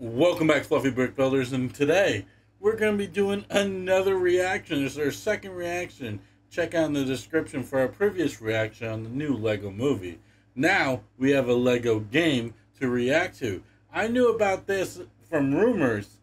Welcome back, Fluffy Brick Builders, and today we're going to be doing another reaction. This is our second reaction. Check out the description for our previous reaction on the new Lego movie. Now we have a Lego game to react to. I knew about this from rumors,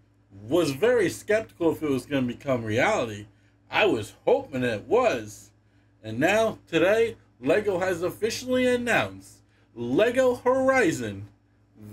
was very skeptical if it was going to become reality. I was hoping it was. And now, today, Lego has officially announced Lego Horizon,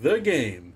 the game.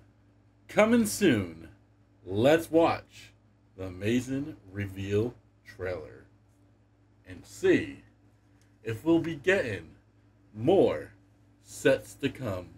Coming soon, let's watch the amazing reveal trailer and see if we'll be getting more sets to come.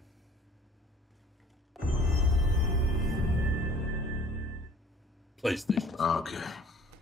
PlayStation. Okay.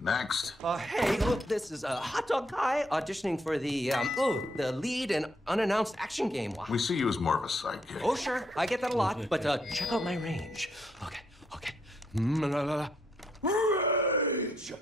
Next. Uh, hey, look, this is a uh, hot dog guy auditioning for the um, oh, the lead and unannounced action game. Wow. We see you as more of a sidekick. Oh, sure, I get that a lot, but uh, check out my range. Okay, okay. Rage.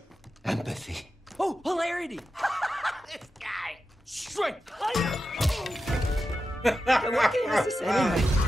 Empathy. Oh, hilarity. this guy. Strength. what game is this anyway?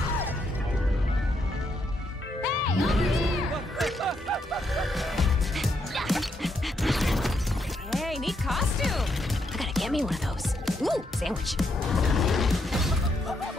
Hey, neat costume. I gotta get me one of those. Ooh, sandwich.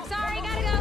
Sorry, gotta go.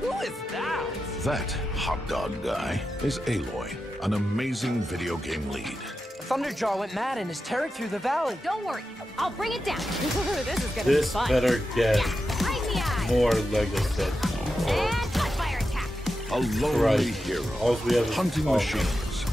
Who is that? That hot dog guy is Aloy, an amazing video game lead. Thunderjaw went mad and is tearing through the valley. Don't worry, I'll bring it down. this is gonna this be fun. better get yeah, right in the eye. more Lego sets. And touch fire attack. A lonely Right. hero, All we have is hunting Paul.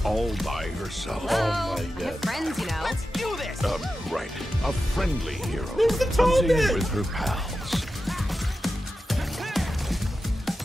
Machines all by herself. Oh my I have God. friends, you know. Let's do this. Uh, right, a friendly hero, There's the tall hunting bit. with her pals.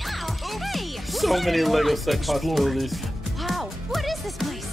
Ow, hey! So many Lego set possibilities. Wow, what is this place?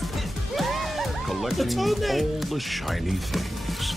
collecting That's all the shiny things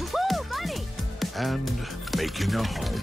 Woo, money! and making a home.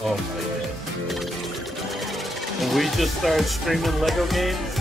Oh my god. And we just started streaming Lego games.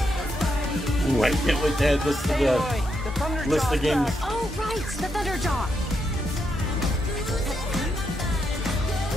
Ooh, I can't wait to add this to the The list of games. Oh, right, the Thunderjaw.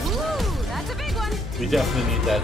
Ooh, that's a big one. We definitely need that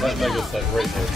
that Lego set right there.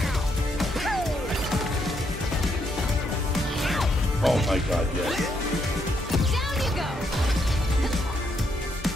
Oh my god, yes. Down you go.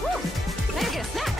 Woo, better get a snack.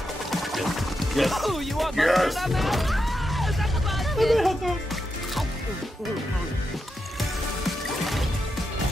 Yes. Oh, you want Yes. mustard on that? Ah, is that the bottom?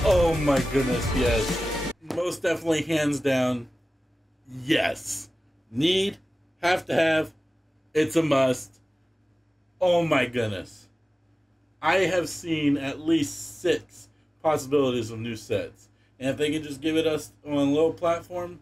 Oh my goodness, yes. Most definitely, hands down, yes. Need, have to have, it's a must. Oh my goodness. I have seen at least six possibilities of new sets. And if they can just give it us on a little platform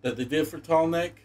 that they did for Tall Neck,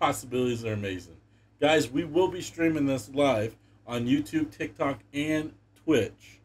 possibilities are amazing. Guys, we will be streaming this live on YouTube, TikTok, and Twitch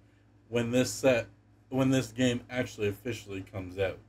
when this set when this game actually officially comes out.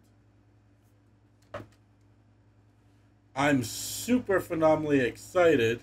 I'm super phenomenally excited.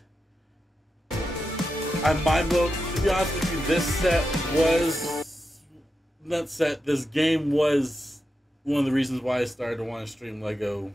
I'm mind blown. To be honest with you, this set was not set. This game was one of the reasons why I started to want to stream Lego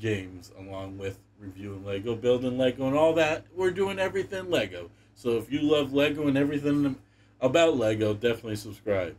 games, along with reviewing Lego, building Lego, and all that. We're doing everything Lego. So if you love Lego and everything about Lego, definitely subscribe.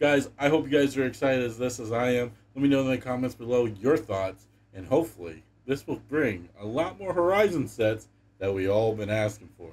Guys, I hope you guys are excited as this as I am. Let me know in the comments below your thoughts, and hopefully this will bring a lot more Horizon sets that we all been asking for.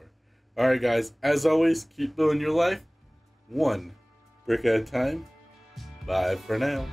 Alright guys, as always, keep building your life one brick at a time. Bye for now.